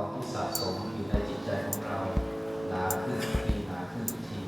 รที่สะสมอยู่ในจิตใจของเราหนาขึ้นทุกทีหนาขึ้นทุกที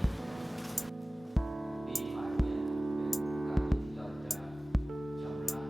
ปีใหม่เนี่ยเป็นโอกาสที่เราจะชำระ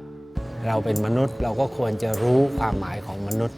เราเป็นมนุษย์เราก็ควรจะรู้ความหมายของมนุษย์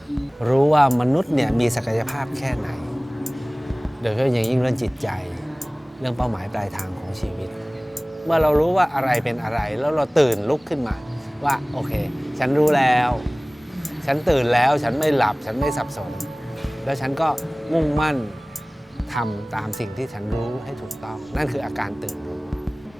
รู้ว่ามนุษย์เนี่ยมีศักยภาพแค่ไหน โดยเฉพาะอย่างยิ่งเรื่องจิตใจ เรื่องเป้าหมายปลายทางของชีวิต เมื่อเรารู้ว่าอะไรเป็นอะไร แล้วเราตื่นลุกขึ้นมาว่าโอเค ฉันรู้แล้ว ฉันตื่นแล้วฉันไม่หลับ ฉันไม่สับสน แล้วฉันก็มุ่งมั่นทำตามสิ่งที่ฉันรู้ให้ถูกต้อง นั่นคืออาการตื่นรู้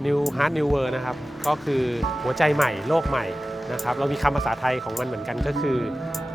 New Heart New World นะครับ ก็คือหัวใจใหม่โลกใหม่นะครับ เรามีคำภาษาไทยของมันเหมือนกันก็คือ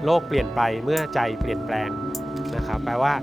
โลกเปลี่ยนไปเมื่อใจเปลี่ยนแปลงนะครับแปลว่า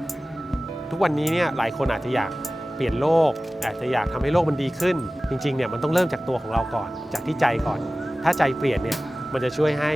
ทุกวันนี้เนี่ยหลายคนอาจจะอยากเปลี่ยนโลก อาจจะอยากทำให้โลกมันดีขึ้น จริงๆเนี่ยมันต้องเริ่มจากตัวของเราก่อน จากที่ใจก่อน ถ้าใจเปลี่ยนเนี่ยมันจะช่วยให้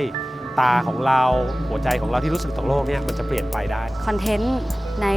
ตาของเราหัวใจของเราที่รู้สึกต่อโลกเนี่ยมันจะเปลี่ยนไปได้ คอนเทนต์ใน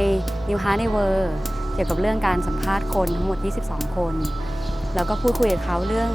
New Heart n e w o r เกี่ยวกับเรื่องการสัมภาษณ์คนทั้งหมด 22 คน แล้วก็พูดคุยกับเขาเรื่อง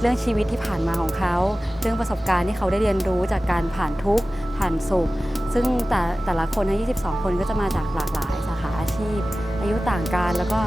เรื่องชีวิตที่ผ่านมาของเขา เรื่องประสบการณ์ที่เขาได้เรียนรู้จากการผ่านทุกข์ผ่านสุข ซึ่งแต่แต่ละคนทั้ง 22 คนก็จะมาจากหลากหลายสาขาอาชีพ อายุต่างกันแล้วก็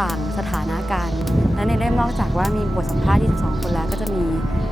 ต่างสถานะกัน และในเล่มนอกจากว่ามีบทสัมภาษณ์ 22 คนแล้วก็จะมี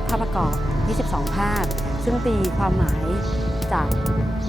ภาพประกอบ 22 ภาพ ซึ่งตีความหมายจาก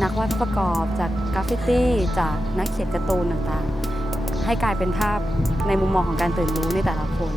นักวาดประกอบ จากกราฟฟิตี้ จากนักเขียนการ์ตูนต่างๆ ให้กลายเป็นภาพในมุมมองของการตื่นรู้ในแต่ละคน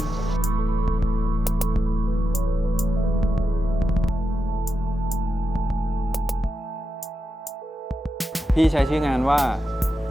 พี่ใช้ชื่องานว่า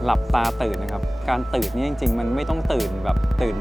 หลับตาตื่นนะครับ การตื่นนี่จริง ๆ มันไม่ต้องตื่นแบบตื่น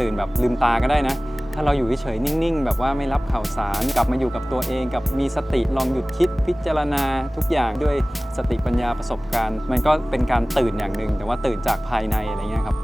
ตื่นแบบลืมตาก็ได้นะ ถ้าเราอยู่เฉยๆนิ่ง ๆ แบบว่าไม่รับข่าวสาร กลับมาอยู่กับตัวเองกับมีสติลองหยุดคิดพิจารณาทุกอย่างด้วยสติปัญญาประสบการณ์ มันก็เป็นการตื่นอย่างหนึ่ง แต่ว่าตื่นจากภายในอะไรเงี้ยครับ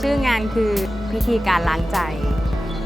ชื่องานคือพิธีการล้างใจ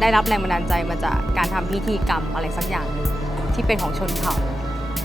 ได้รับแรงบันดาลใจมาจากการทำพิธีกรรมอะไรสักอย่างหนึ่งที่เป็นของชนเผ่า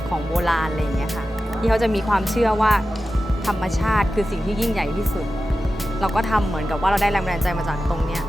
ของโบราณอะไรเงี้ยค่ะที่เขาจะมีความเชื่อว่าธรรมชาติคือสิ่งที่ยิ่งใหญ่ที่สุด เราก็ทำเหมือนกับว่าเราได้แรงบันดาลใจมาจากตรงเนี้ย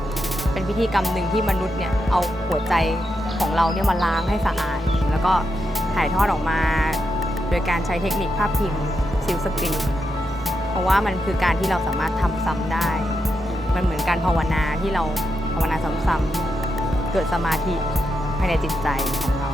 เป็นพิธีกรรมหนึ่งที่มนุษย์เนี่ยเอาหัวใจของเราเนี่ยมาล้างให้สะอาด แล้วก็ถ่ายทอดออกมา โดยการใช้เทคนิคภาพพิมพ์ซิลสกรีนเพราะว่ามันคือการที่เราสามารถทำซ้ำได้ มันเหมือนการภาวนาที่เราภาวนาซ้ำๆเกิดสมาธิภายในจิตใจของเรา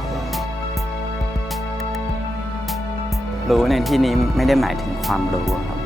รู้ในที่นี้ไม่ได้หมายถึงความรู้ครับ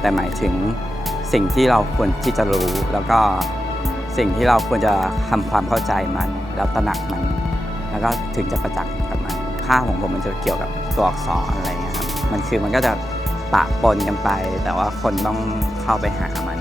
แต่หมายถึง สิ่งที่เราควรที่จะรู้ แล้วก็สิ่งที่เราควรจะทำความเข้าใจมันแล้วตระหนักมัน แล้วก็ถึงจะประจักษ์กับมันภาพของผมมันจะเกี่ยวกับตัวอักษรอะไรเงี้ยครับมันคือมันก็จะปะปนกันไป แต่ว่าคนต้องเข้าไปหามัน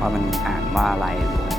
ว่ามันอ่านว่าอะไรหรืออะไร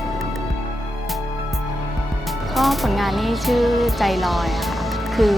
ก็ผลงานนี้ชื่อใจลอยอะค่ะคือ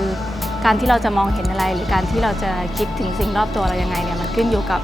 การที่เราจะมองเห็นอะไร หรือการที่เราจะคิดถึงสิ่งรอบตัวเรายังไงเนี่ยมันขึ้นอยู่กับ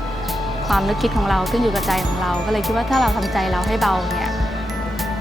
ความนึกคิดของเราขึ้นอยู่กับใจของเรา ก็เลยคิดว่าถ้าเราทำใจเราให้เบาเนี่ย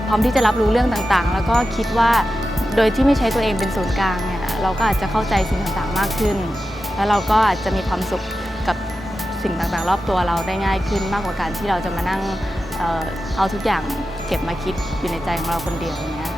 พร้อมที่จะรับรู้เรื่องต่างๆ แล้วก็คิดว่าโดยที่ไม่ใช้ตัวเองเป็นศูนย์กลางเนี่ยเราก็อาจจะเข้าใจสิ่งต่างๆมากขึ้น แล้วเราก็อาจจะมีความสุขกับสิ่งต่างๆ รอบตัวเราได้ง่ายขึ้นมากกว่าการที่เราจะมานั่งเอ่อเอาทุกอย่างเก็บมาคิดอยู่ในใจของเราคนเดียวอย่างเงี้ย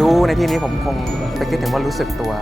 รู้ในที่นี้ผมคงไปคิดถึงว่ารู้สึกตัว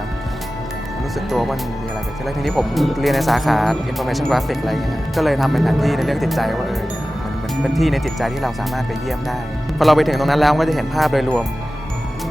รู้สึกตัวว่ามันมีอะไรเกิดขึ้นแล้วทีนี้ผมเรียนในสาขา information graphic อะไรเงี้ยก็เลยทำเป็นแผนที่ในเรื่องจิตใจว่าเออเนี่ยมันมันเป็นที่ในจิตใจที่เราสามารถไปเยี่ยมได้พอเราไปถึงตรงนั้นแล้วมันก็จะเห็นภาพโดยรวม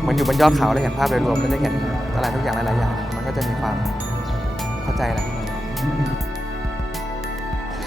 เหมือนอยู่บนยอดเขาแล้วเห็นภาพโดยรวมแล้วจะเห็นอะไรทุกอย่างหลายๆอย่าง มันก็จะมีความเข้าใจอะไรขึ้นมา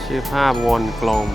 ชื่อภาพวนกลม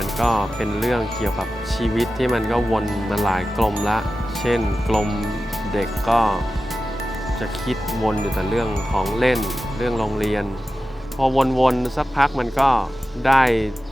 มันก็เป็นเรื่องเกี่ยวกับชีวิตที่มันก็วนมาหลายกลมละ เช่นกลมเด็กก็ จะคิดวนอยู่แต่เรื่องของเล่นเรื่องโรงเรียน พอวนๆสักพักมันก็ได้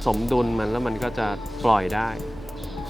สมดุลมันแล้วมันก็จะปล่อยได้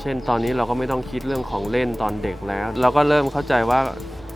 เช่นตอนนี้เราก็ไม่ต้องคิดเรื่องของเล่นตอนเด็กแล้ว เราก็เริ่มเข้าใจว่า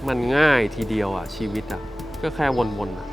มันง่ายทีเดียวอะชีวิตอะก็แค่วนๆอะ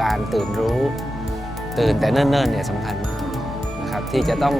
การตื่นรู้ตื่นแต่เนิ่นๆเนี่ยสำคัญมาก นะครับ ที่จะต้อง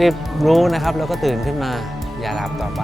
รีบรู้นะครับ แล้วก็ตื่นขึ้นมาอย่าหลับต่อไป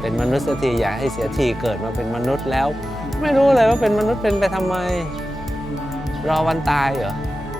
เป็นมนุษย์สักทีอย่าให้เสียทีเกิดมาเป็นมนุษย์แล้ว ไม่รู้เลยว่าเป็นมนุษย์เป็นไปทำไม รอวันตายเหรอ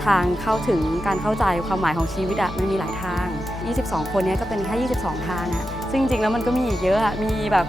ทางเข้าถึงการเข้าใจความหมายของชีวิตอะมันมีหลายทางอ22 คนเนี้ก็เป็นแค่ 22 ทางอะซึ่งจริงๆแล้วมันก็มีอีกเยอะอะมีแบบ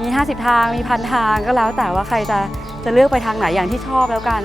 มี 50 ทางมีพันทางก็แล้ว แต่ว่าใครจะจะเลือกไปทางไหนอย่างที่ชอบแล้วกัน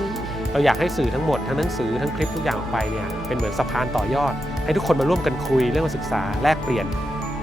เราอยากให้สื่อทั้งหมดทั้งหนังสือทั้งคลิปทุกอย่างออกไปเนี่ยเป็นเหมือนสะพานต่อยอด ให้ทุกคนมาร่วมกันคุยเรื่องมาศึกษาแลกเปลี่ยน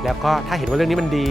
แล้วก็ถ้าเห็นว่าเรื่องนี้มันดี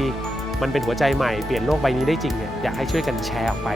มันเป็นหัวใจใหม่เปลี่ยนโลกใบนี้ได้จริงเนี่ยอยากให้ช่วยกันแชร์ออกไป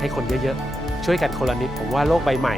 ให้คนเยอะๆช่วยกันคนละนิดผมว่าโลกใบใหม่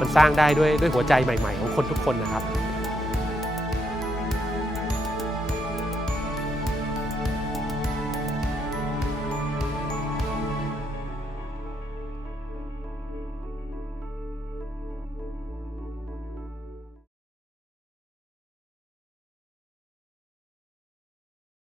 มันสร้างได้ด้วยด้วยหัวใจใหม่ ๆ ของคนทุกคนนะครับ